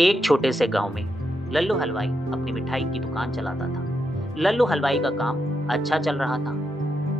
एक छोटे से गाँव में लल्लू हलवाई अपनी मिठाई की दुकान चलाता था। लल्लू हलवाई का काम अच्छा चल रहा था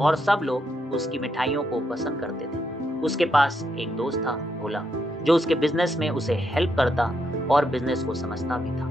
और सब लोग उसकी मिठाइयों को पसंद करते थे। उसके पास एक दोस्त था, भोला, जो उसके बिज़नेस में उसे हेल्प करता और बिज़नेस को समझता भी था।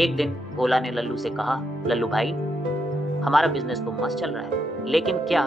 एक दिन भोला ने लल्लू से कहा, लल्लू भाई, हमारा बिज़नेस तो मस्त चल रहा है, लेकिन क्या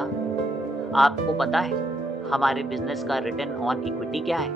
आपको पता है हमारे बिज़नेस का रिटर्न ऑन इक्विटी क्या है?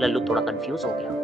लल्लू थोड़ा कंफ्यूज हो गया।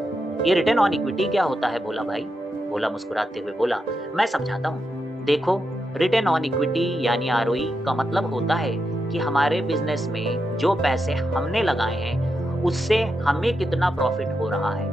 ये रिटर्न ऑन इक्विटी क्या होता है? बोला भाई। बोला, मुस्कुराते हुए बोला, मैं समझाता हूँ। देखो रिटर्न ऑन इक्विटी यानी आर का मतलब होता है कि हमारे बिज़नेस में जो पैसे हमने लगाए हैं, उससे हमें कितना प्रॉफिट हो रहा है।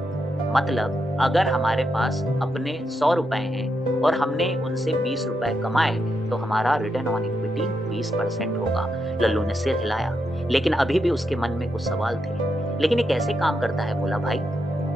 मतलब अगर हमारे पास अपने सौ रुपए हैं और हमने उनसे बीस रुपए कमाए तो हमारा रिटर्न ऑन इक्विटी बीस परसेंट होगा। लल्लू ने सिर हिलाया। लेकिन अभी भी उसके मन में कुछ सवाल थे। लेकिन ये कैसे काम करता है? बोला, भाई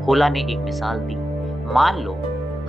भोला ने एक मिसाल दी। मान लो,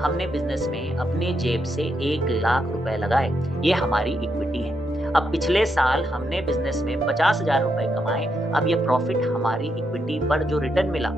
हमने बिज़नेस में अपनी जेब से एक लाख रुपए लगाए। ये हमारी इक्विटी है। अब पिछले साल हमने बिज़नेस में पचास हज़ार रुपए कमाए। अब ये प्रॉफिट हमारी इक्विटी पर जो रिटर्न मिला।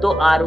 तो आर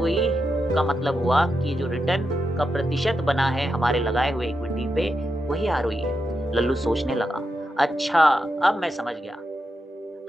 का मतलब हुआ कि जो रिटर्न का प्रतिशत बना है हमारे लगाए हुए इक्विटी पे, वही आर है। लल्लू सोचने लगा। अच्छा अब मैं समझ गया।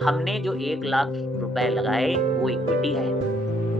हमने जो एक लाख रुपए लगाए, वो इक्विटी है।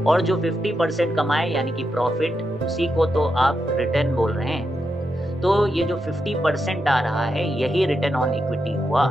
और जो 50 परसेंट कमाए, यानी कि प्रॉफिट उसी को तो आप रिटर्न बोल रहे हैं। तो ये जो 50 परसेंट आ रहा है, यही रिटर्न ऑन इक्विटी हुआ।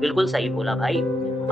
बिल्कुल सही बोला भाई।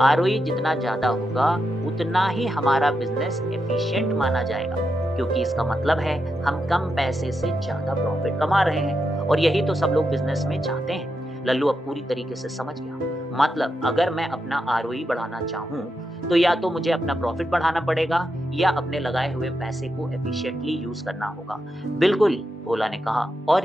आर जितना ज़्यादा होगा, उतना ही हमारा बिज़नेस एफिशिएंट माना जाएगा। क्योंकि इसका मतलब है, हम कम पैसे से ज़्यादा प्रॉफिट कमा रहे हैं। और यही तो सब लोग बिज़नेस में चाहते हैं। लल्लू अब पूरी तरीके से समझ गया। मतलब अगर मैं अपना आर बढ़ाना चाहूँ तो या तो मुझे अपना प्रॉफिट बढ़ाना पड़ेगा, या अपने लगाए हुए पैसे को एफिशिएंटली यूज़ करना होगा। बिल्कुल, भोला ने कहा, और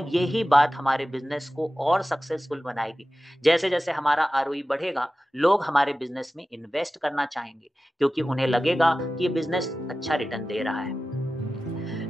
यही बात हमारे बिज़नेस को और सक्सेसफुल बनाएगी। जैसे जैसे हमारा आर बढ़ेगा, लोग हमारे बिज़नेस में इन्वेस्ट करना चाहेंगे, क्योंकि उन्हें लगेगा कि ये बिज़नेस अच्छा रिटर्न दे रहा है।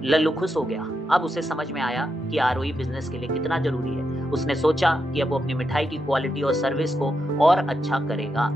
लल्लू खुश हो गया। अब उसे समझ में आया कि आर बिज़नेस के लिए कितना ज़रूरी है। उसने सोचा कि अब वो अपनी मिठाई की क्वालिटी और सर्विस को और अच्छा करेगा,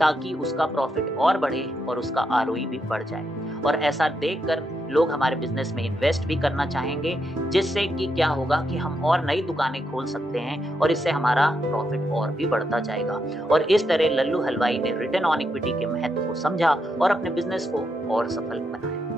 ताकि उसका प्रॉफिट और बढ़े और उसका आर भी बढ़ जाए। और ऐसा देखकर लोग हमारे बिज़नेस में इन्वेस्ट भी करना चाहेंगे, जिससे कि क्या होगा कि हम और नई दुकानें खोल सकते हैं और इससे हमारा प्रॉफिट और भी बढ़ता जाएगा। और इस तरह लल्लू हलवाई ने रिटर्न ऑन इक्विटी के महत्व को समझा और अपने बिज़नेस को और सफल बनाया।